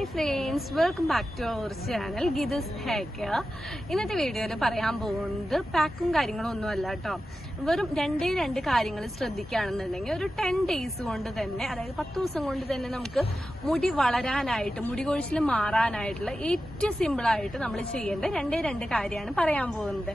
Hi friends welcome back to our channel ഗിദസ് ഹേക്ക് ഇന്നത്തെ വീഡിയോയിൽ പറയാൻ പോകുന്നത് പാക്കും കാര്യങ്ങളും ഒന്നും അല്ല കേട്ടോ വെറും രണ്ടേ രണ്ട് കാര്യങ്ങൾ ശ്രദ്ധിക്കുകയാണെന്നുണ്ടെങ്കിൽ ഒരു ടെൻ ഡേയ്സ് കൊണ്ട് തന്നെ അതായത് പത്ത് ദിവസം കൊണ്ട് തന്നെ നമുക്ക് മുടി വളരാനായിട്ട് മുടി കൊഴിച്ചിൽ മാറാനായിട്ടുള്ള ഏറ്റവും സിമ്പിളായിട്ട് നമ്മൾ ചെയ്യേണ്ട രണ്ടേ രണ്ട് കാര്യമാണ് പറയാൻ പോകുന്നത്.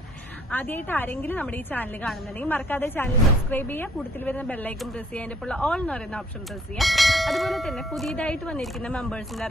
ആദ്യമായിട്ട് ആരെങ്കിലും നമ്മുടെ ഈ ചാനൽ കാണുന്നുണ്ടെങ്കിൽ മറക്കാതെ ചാനൽ സബ്സ്ക്രൈബ് ചെയ്യുക കൂടുതൽ വരുന്ന ബെല്ലൈക്കും പ്രസ് ചെയ്യുക അതിന്റെ ഓൾ എന്ന് പറയുന്ന ഓപ്ഷൻ പ്രസ് ചെയ്യുക. അതുപോലെ തന്നെ പുതിയതായിട്ട് വന്നിരിക്കുന്ന മെമ്പേഴ്സിന്റെ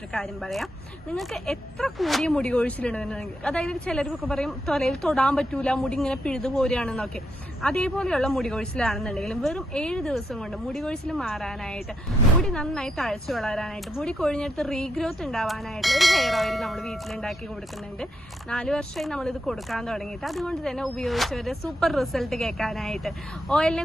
ഒരു കാര്യം പറയാം. നിങ്ങൾക്ക് എത്ര കൂടിയ മുടി കൊഴിച്ചിലുണ്ടെന്നുണ്ടെങ്കിൽ അതായത് ചിലർക്കൊക്കെ പറയും തൊലയിൽ തൊടാൻ പറ്റൂല മുടി ഇങ്ങനെ പിഴുതു പോരുകയാണെന്നൊക്കെ. അതേപോലെയുള്ള മുടി കൊഴിച്ചിലാണെന്നുണ്ടെങ്കിലും വെറും ഏഴ് ദിവസം കൊണ്ട് മുടി കൊഴിച്ചിൽ മാറാനായിട്ട് മുടി നന്നായി തഴച്ചു വളരാനായിട്ട് മുടി കൊഴിഞ്ഞെടുത്ത് റീഗ്രോത്ത് ഉണ്ടാവാനായിട്ട് ഒരു ഹെയർ ഓയിൽ നമ്മൾ വീട്ടിലുണ്ടാക്കി കൊടുക്കുന്നുണ്ട്. നാല് വർഷമായി നമ്മളിത് കൊടുക്കാൻ തുടങ്ങിയിട്ട്. അതുകൊണ്ട് തന്നെ ഉപയോഗിച്ചവരെ സൂപ്പർ റിസൾട്ട് കേൾക്കാനായിട്ട് ഓയിലിനെ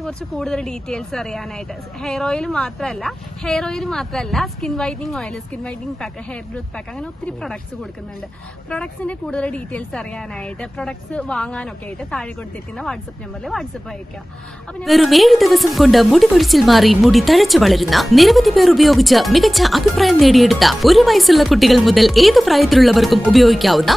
കുറിച്ച് കൂടുതൽ ഡീറ്റെയിൽസ് അറിയാനായിട്ട്. ഹെയർ ഓയിൽ മാത്രമല്ല ഹെയർ ഓയിൽ മാത്രമല്ല skin whitening oil skin whitening pack hair growth pack അങ്ങനെ ഒത്തിരി പ്രൊഡക്ട്സ് കൊടുക്കുന്നുണ്ട്. പ്രൊഡക്ട്സിന്റെ കൂടുതൽ ഡീറ്റെയിൽസ് അറിയാനായിട്ട് പ്രൊഡക്ട്സ് വാങ്ങാനൊക്കെ ആയിട്ട് താഴെ കൊടുത്തിരിക്കുന്ന വാട്സപ്പ് നമ്പറിൽ വാട്സപ്പ് അയക്കുക അപ്പൊ വെറും ഏഴ് ദിവസം കൊണ്ട് മുടി കൊഴിച്ചിൽ മാറി മുടി തഴച്ചു വളരുന്ന നിരവധി പേർ ഉപയോഗിച്ച് മികച്ച അഭിപ്രായം നേടിയെടുത്ത ഒരു വയസ്സുള്ള കുട്ടികൾ മുതൽ ഏത് പ്രായത്തിലുള്ളവർക്കും ഉപയോഗിക്കാവുന്ന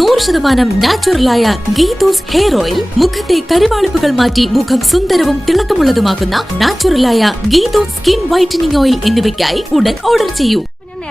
നൂറ് ശതമാനം നാച്ചുറലായ ഗീതൂസ് ഹെയർ ഓയിൽ. മുഖത്തെ കരിവാളിപ്പുകൾ മാറ്റി മുഖം സുന്ദരവും തിളക്കമുള്ളതുമാക്കുന്ന നാച്ചുറലായ ഗീതൂസ് സ്കിൻ വൈറ്റനിങ് ഓയിൽ എന്നിവയ്ക്കായി ഉടൻ ഓർഡർ ചെയ്യൂ.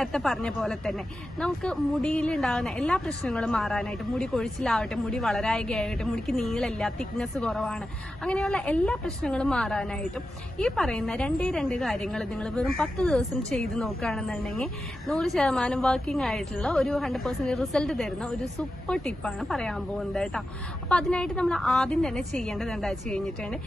നേരത്തെ പറഞ്ഞ പോലെ തന്നെ നമുക്ക് മുടിയിൽ ഉണ്ടാകുന്ന എല്ലാ പ്രശ്നങ്ങളും മാറാനായിട്ട് മുടി കൊഴിച്ചിലാവട്ടെ മുടി വളരായകയാകട്ടെ മുടിക്ക് നീളമില്ല തിക്നെസ് കുറവാണ് അങ്ങനെയുള്ള എല്ലാ പ്രശ്നങ്ങളും മാറാനായിട്ടും ഈ പറയുന്ന രണ്ടേ രണ്ട് കാര്യങ്ങൾ നിങ്ങൾ വെറും പത്ത് ദിവസം ചെയ്ത് നോക്കുകയാണെന്നുണ്ടെങ്കിൽ നൂറ് ശതമാനം വർക്കിംഗ് ആയിട്ടുള്ള ഒരു ഹൺഡ്രഡ് പെർസെന്റ് റിസൾട്ട് തരുന്ന ഒരു സൂപ്പർ ടിപ്പാണ് പറയാൻ പോകുന്നത് കേട്ടോ. അപ്പൊ അതിനായിട്ട് നമ്മൾ ആദ്യം തന്നെ ചെയ്യേണ്ടത് എന്താ വെച്ച് കഴിഞ്ഞിട്ടുണ്ട്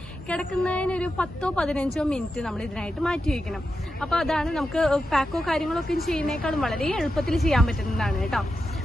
കിടക്കുന്നതിനൊരു പത്തോ പതിനഞ്ചോ മിനിറ്റ് നമ്മൾ ഇതിനായിട്ട് മാറ്റി വയ്ക്കണം. അപ്പോൾ അതാണ് നമുക്ക് പാക്കോ കാര്യങ്ങളൊക്കെ ചെയ്യുന്നേക്കാളും വളരെ എളുപ്പത്തിൽ ചെയ്യാൻ പറ്റുന്നതാണ് കേട്ടോ.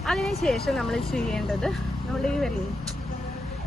അതിനുശേഷം നമ്മൾ ചെയ്യേണ്ടത് നമ്മുടെ ഈ വെള്ളം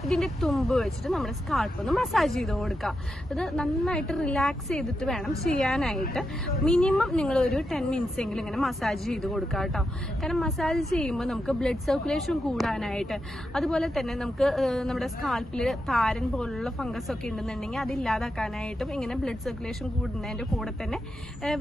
ഇതിന്റെ തുമ്പ് വെച്ചിട്ട് നമ്മുടെ സ്കാൾപ്പ് ഒന്ന് മസാജ് ചെയ്ത് കൊടുക്കുക. ഇത് നന്നായിട്ട് റിലാക്സ് ചെയ്തിട്ട് വേണം ചെയ്യാനായിട്ട്. മിനിമം നിങ്ങൾ ഒരു ടെൻ മിനിറ്റ്സ് എങ്കിലും ഇങ്ങനെ മസാജ് ചെയ്ത് കൊടുക്കുക കേട്ടോ. കാരണം മസാജ് ചെയ്യുമ്പോൾ നമുക്ക് ബ്ലഡ് സർക്കുലേഷൻ കൂടാനായിട്ട്. അതുപോലെ തന്നെ നമുക്ക് നമ്മുടെ സ്കാൽപ്പിൽ താരൻ പോലുള്ള ഫംഗസ് ഒക്കെ ഉണ്ടെന്നുണ്ടെങ്കിൽ അത് ഇല്ലാതാക്കാനായിട്ടും ഇങ്ങനെ ബ്ലഡ് സർക്കുലേഷൻ കൂടുന്നതിന്റെ കൂടെ തന്നെ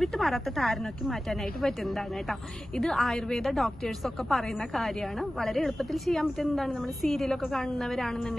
വിട്ടുമാറാത്ത താരനൊക്കെ മാറ്റാനായിട്ട് പറ്റുന്നതാണ് കേട്ടോ. ഇത് ആയുർവേദ ഡോക്ടേഴ്സ് ഒക്കെ പറയുന്ന കാര്യമാണ്. വളരെ എളുപ്പത്തിൽ ചെയ്യാൻ പറ്റുന്നതാണ്. നമ്മൾ സീരിയലൊക്കെ കാണുന്നവരാണെന്നുണ്ടെങ്കിൽ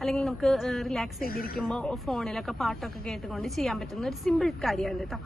അല്ലെങ്കിൽ നമുക്ക് റിലാക്സ് ചെയ്തിരിക്കുമ്പോൾ ഫോണിലൊക്കെ പാട്ടൊക്കെ കേട്ടുകൊണ്ട് ചെയ്യാൻ പറ്റുന്ന ഒരു സിമ്പിൾ കാര്യമാണ് കേട്ടോ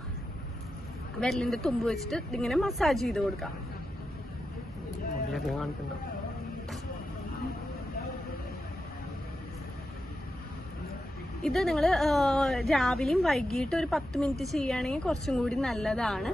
വെല്ലിന്റെ തുമ്പ് വെച്ചിട്ട് ഇങ്ങനെ മസാജ് ചെയ്ത് കൊടുക്കാം. ഇത് നിങ്ങൾ രാവിലെയും വൈകിട്ട് ഒരു പത്ത് മിനിറ്റ് ചെയ്യുകയാണെങ്കിൽ കുറച്ചും കൂടി നല്ലതാണ്.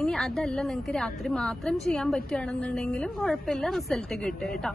ഇനി അതല്ല നിങ്ങൾക്ക് രാത്രി മാത്രം ചെയ്യാൻ പറ്റുകയാണെന്നുണ്ടെങ്കിലും കുഴപ്പമില്ല റിസൾട്ട് കിട്ടും കേട്ടോ.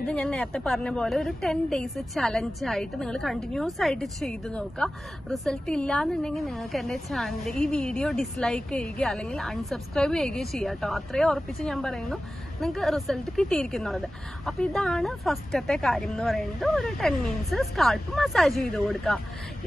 ഇത് ഞാൻ നേരത്തെ പറഞ്ഞ പോലെ ഒരു ടെൻ ഡേയ്സ് ചലഞ്ച് ആയിട്ട് നിങ്ങൾ കണ്ടിന്യൂസ് ആയിട്ട് ചെയ്ത് നോക്കുക. റിസൾട്ട് ഇല്ലാന്നുണ്ടെങ്കിൽ നിങ്ങൾക്ക് എന്റെ ചാനൽ ഈ വീഡിയോ ഡിസ്ലൈക്ക് ചെയ്യുകയോ അല്ലെങ്കിൽ അൺസബ്സ്ക്രൈബ് ചെയ്യുകയോ ചെയ്യുക കേട്ടോ. അത്രയും ഉറപ്പിച്ച് ഞാൻ പറയുന്നു നിങ്ങൾക്ക് റിസൾട്ട് കിട്ടിയിരിക്കുന്നുള്ളത് അപ്പൊ ഇതാണ് ഫസ്റ്റത്തെ കാര്യം എന്ന് പറയുന്നത്. ഒരു ടെൻ മിനിറ്റ്സ് സ്കാൾപ്പ് മസാജ് ചെയ്ത് കൊടുക്കുക.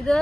ഇത്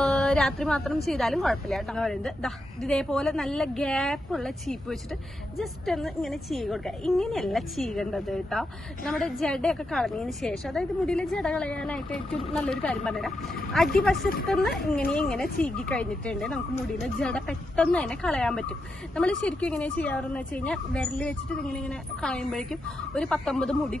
രാത്രി മാത്രം ചെയ്താലും കുഴപ്പമില്ല കേട്ടോ. പറയുന്നത് ഇതേപോലെ നല്ല ഗ്യാപ്പുള്ള ചീപ്പ് വെച്ചിട്ട് ജസ്റ്റ് ഒന്ന് ഇങ്ങനെ ചീ കൊടുക്കുക. ഇങ്ങനെയല്ല ചീകേണ്ടത് കേട്ടോ. നമ്മുടെ ജടയൊക്കെ കളഞ്ഞതിന് ശേഷം അതായത് മുടിയിലെ ജട കളയാനായിട്ട് ഏറ്റവും നല്ലൊരു കാര്യം പറഞ്ഞുതരാം. അടിവശത്തുനിന്ന് ഇങ്ങനെ ഇങ്ങനെ ചീകി കഴിഞ്ഞിട്ടുണ്ട്. നമുക്ക് മുടിയിലെ ജട പെട്ടെന്ന് തന്നെ കളയാൻ പറ്റും. നമ്മൾ ശരിക്കും ഇങ്ങനെ ചെയ്യാറെന്ന് വെച്ച് കഴിഞ്ഞാൽ വിരൽ വെച്ചിട്ട് ഇങ്ങനെ ഇങ്ങനെ കളയുമ്പോഴേക്കും ഒരു പത്തൊമ്പത് മുടി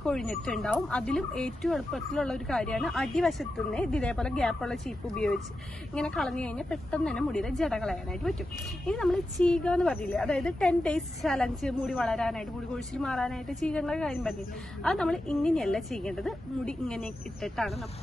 കൊഴിഞ്ഞിട്ടുണ്ടാവും. അതിലും ഏറ്റവും എളുപ്പത്തിലുള്ള ഒരു കാര്യമാണ് അടിവശത്തുനിന്ന് ഇത് ഇതേപോലെ ഗ്യാപ്പുള്ള ചീപ്പ് ഉപയോഗിച്ച് ഇങ്ങനെ കളഞ്ഞു കഴിഞ്ഞാൽ പെട്ടെന്ന് തന്നെ മുടിയുടെ ജട കളയാനായിട്ട് പറ്റും. ഇനി നമ്മൾ ചീക എന്ന് പറഞ്ഞില്ലേ? അതായത് ടെൻ ഡേയ്സ് ചലഞ്ച് മുടി വളരാനായിട്ട് മുടി കൊഴിച്ചിൽ മാറാനായിട്ട് ചീകേണ്ട കാര്യം പറഞ്ഞില്ലേ? അത് നമ്മൾ ഇങ്ങനെയല്ല ചെയ്യേണ്ടത്. മുടി ഇങ്ങനെ ഇട്ടിട്ടാണ് നമ്മൾ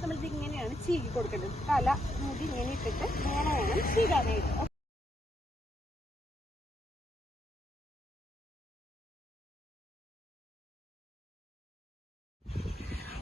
നമ്മളിത് ഇങ്ങനെയാണ് ചീകി കൊടുക്കേണ്ടത്. തല മുടി ഇങ്ങനെ ഇട്ടിട്ട് ഇങ്ങനെ വേണം ചീകാനായിട്ട്.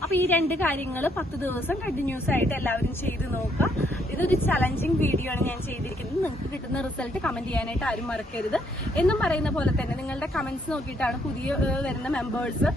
അപ്പൊ ഈ രണ്ട് കാര്യങ്ങൾ പത്ത് ദിവസം കണ്ടിന്യൂസ് ആയിട്ട് എല്ലാവരും ചെയ്ത് നോക്കുക. ഇതൊരു ചലഞ്ചിങ് വീഡിയോ ആണ് ഞാൻ ചെയ്തിരിക്കുന്നത്. നിങ്ങൾക്ക് കിട്ടുന്ന റിസൾട്ട് കമന്റ് ചെയ്യാനായിട്ട് ആരും മറക്കരുത്. എന്നും പറയുന്ന പോലെ തന്നെ നിങ്ങളുടെ കമന്റ്സ് നോക്കിയിട്ടാണ് പുതിയ വരുന്ന മെമ്പേഴ്സ്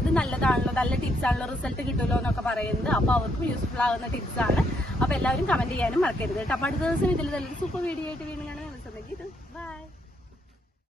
ഇത് നല്ലതാണല്ലോ നല്ല ടിപ്സ് ആണല്ലോ റിസൾട്ട് കിട്ടുമല്ലോ എന്നൊക്കെ പറയുന്നത്. അപ്പൊ അവർക്കും യൂസ്ഫുൾ ആകുന്ന ടിപ്സ് ആണ്. അപ്പൊ എല്ലാവരും കമന്റ് ചെയ്യാനും മറക്കരുത് കേട്ടോ. അപ്പൊ അടുത്ത ദിവസം ഇതിൽ നല്ലൊരു സൂപ്പർ വീഡിയോ ആയിട്ട് വീണ്ടും കാണാൻ ഇത് ബൈ